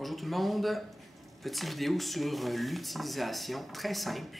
Bonjour tout le monde. Petite vidéo sur euh, l'utilisation très simple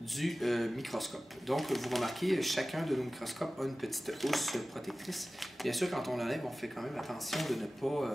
du euh, microscope. Donc, vous remarquez, chacun de nos microscopes a une petite housse protectrice. Bien sûr, quand on l'enlève, on fait quand même attention de ne pas,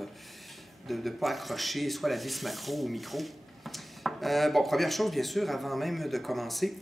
euh, de pas accrocher soit la vis macro ou micro. bon, première chose, bien sûr, avant même de commencer,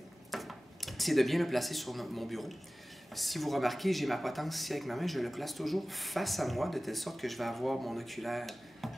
c'est de bien le placer sur mon bureau. Si vous remarquez, j'ai ma potence ici avec ma main, je le place toujours face à moi, de telle sorte que je vais avoir mon oculaire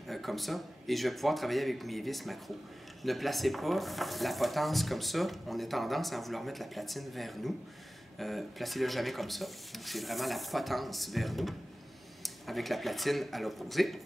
euh, comme ça, et je vais pouvoir travailler avec mes vis macro. Ne placez pas la potence comme ça. On a tendance à vouloir mettre la platine vers nous. Euh, placez-le jamais comme ça. C'est vraiment la potence vers nous, avec la platine à l'opposé.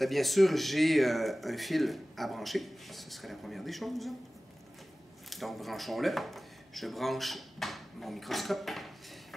Euh, bien sûr, j'ai un fil à brancher. Ce serait la première des choses. Donc, branchons-le. Je branche mon microscope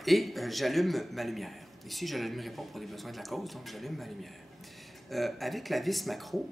et j'allume ma lumière. Ici, je ne l'allumerai pas pour des besoins de la cause, donc j'allume ma lumière. Euh, avec la vis macro,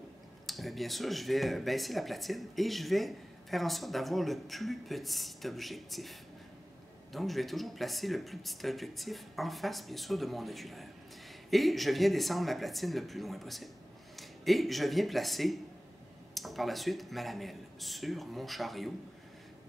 euh, bien sûr, je vais euh, baisser la platine et je vais faire en sorte d'avoir le plus petit objectif. Donc, je vais toujours placer le plus petit objectif en face, bien sûr, de mon oculaire. Et je viens descendre ma platine le plus loin possible. Et je viens placer par la suite ma lamelle sur mon chariot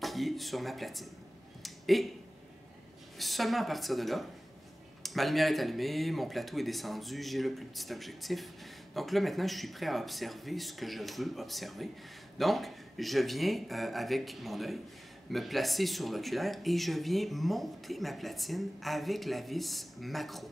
qui est sur ma platine. Et seulement à partir de là, ma lumière est allumée, mon plateau est descendu, j'ai le plus petit objectif. Donc là, maintenant, je suis prêt à observer ce que je veux observer. Donc, je viens euh, avec mon œil me placer sur l'oculaire et je viens monter ma platine avec la vis macro.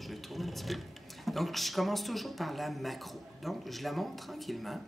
Je vais tourner un petit peu. Donc, je commence toujours par la macro. Donc, je la monte tranquillement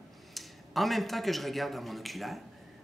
en même temps que je regarde dans mon oculaire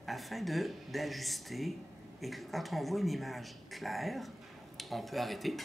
afin d'ajuster et quand on voit une image claire, on peut arrêter.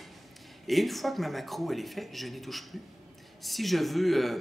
Et une fois que ma macro elle est faite, je n'y touche plus si je veux euh,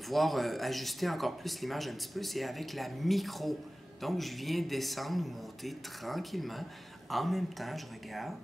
voir euh, ajuster encore plus l'image un petit peu, c'est avec la micro. Donc, je viens descendre ou monter tranquillement. En même temps, je regarde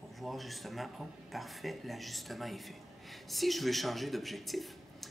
pour voir justement, oh, parfait, l'ajustement est fait. Si je veux changer d'objectif,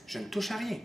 je ne touche à rien.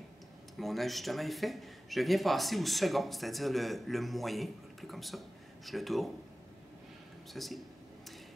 Mon ajustement est fait. Je viens passer au second, c'est-à-dire le, moyen, plus comme ça. Je le tourne, comme ceci.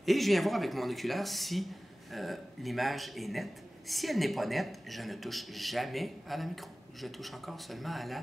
Et je viens voir avec mon oculaire si euh, l'image est nette. Si elle n'est pas nette, je ne touche jamais à la micro. Je touche encore seulement à la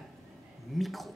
micro.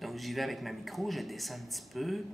Donc, j'y vais avec ma micro, je descends un petit peu.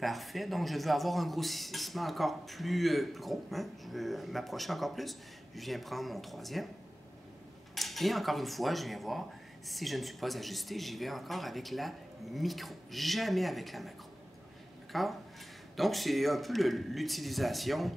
Parfait. Donc, je veux avoir un grossissement encore plus, euh, gros. Hein. Je veux m'approcher encore plus. Je viens prendre mon troisième. Et encore une fois, je viens voir. Si je ne suis pas ajusté, j'y vais encore avec la micro. Jamais avec la macro. D'accord? Donc, c'est un peu l'utilisation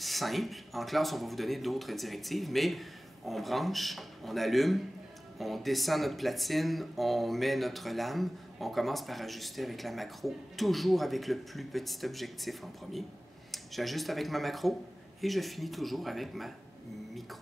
simple. En classe, on va vous donner d'autres directives, mais on branche, on allume, on descend notre platine, on met notre lame, on commence par ajuster avec la macro, toujours avec le plus petit objectif en premier. J'ajuste avec ma macro et je finis toujours avec ma micro.